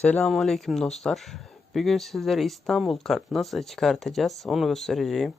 Selamünaleyküm dostlar. Bugün sizlere İstanbul kart nasıl çıkartacağız onu göstereceğim.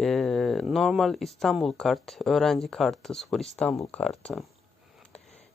Ee, normal İstanbul kart, öğrenci kartı, spor İstanbul kartı.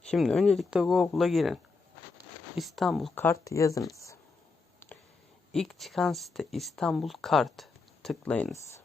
Şimdi öncelikle Google'a girin. İstanbul kart yazınız. İlk çıkan site İstanbul kart tıklayınız.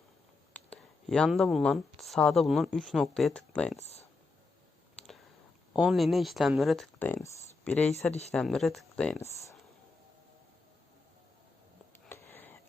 Yanında bulunan, sağda bulunan 3 noktaya tıklayınız. Online işlemlere tıklayınız. Bireysel işlemlere tıklayınız.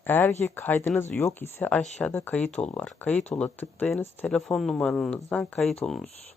Eğer ki kaydınız yok ise aşağıda kayıt ol var. Kayıt ola tıklayınız. Telefon numaranızdan kayıt olunuz.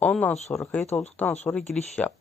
Ondan sonra kayıt olduktan sonra giriş yap.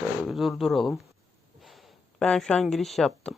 Şöyle bir durduralım. Ben şu an giriş yaptım.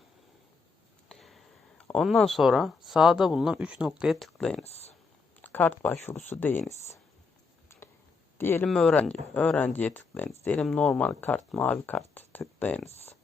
Ondan sonra sağda bulunan 3 noktaya tıklayınız. Kart başvurusu deyiniz. Diyelim öğrenci. Öğrenciye tıklayınız. Diyelim normal kart, mavi kart tıklayınız.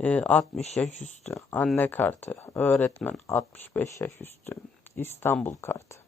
E, 60 yaş üstü. Anne kartı. Öğretmen 65 yaş üstü. İstanbul kartı.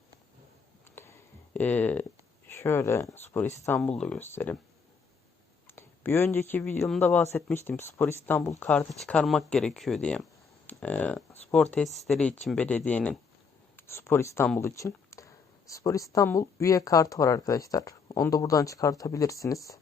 E, şöyle Spor İstanbul'da göstereyim. Bir önceki videomda bahsetmiştim. Spor İstanbul kartı çıkarmak gerekiyor diye. E, spor tesisleri için belediyenin. Spor İstanbul için. Spor İstanbul üye kartı var arkadaşlar. Onu da buradan çıkartabilirsiniz.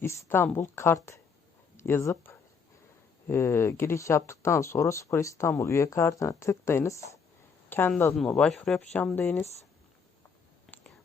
İstanbul kart yazıp e, giriş yaptıktan sonra Spor İstanbul üye kartına tıklayınız. Kendi adıma başvuru yapacağım deyiniz.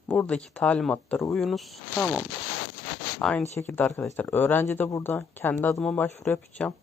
Buradaki talimatlara uyunuz. Tamamdır. Aynı şekilde arkadaşlar öğrenci de burada. Kendi adıma başvuru yapacağım.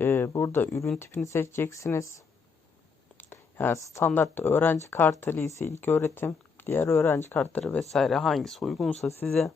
Ee, burada ürün tipini seçeceksiniz. Yani standart öğrenci kartı, lise ilk öğretim, diğer öğrenci kartları vesaire hangisi uygunsa size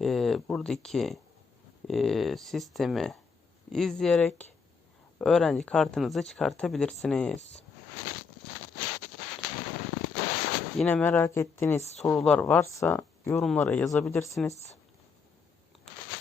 e, buradaki e, sistemi izleyerek öğrenci kartınızı çıkartabilirsiniz. Yine merak ettiğiniz sorular varsa yorumlara yazabilirsiniz.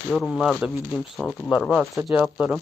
Yorumlarda bildiğim sorular varsa cevaplarım.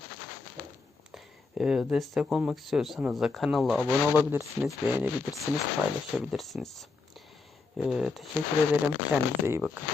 Ee, destek olmak istiyorsanız da kanala abone olabilirsiniz, beğenebilirsiniz, paylaşabilirsiniz. Ee, teşekkür ederim. Kendinize iyi bakın.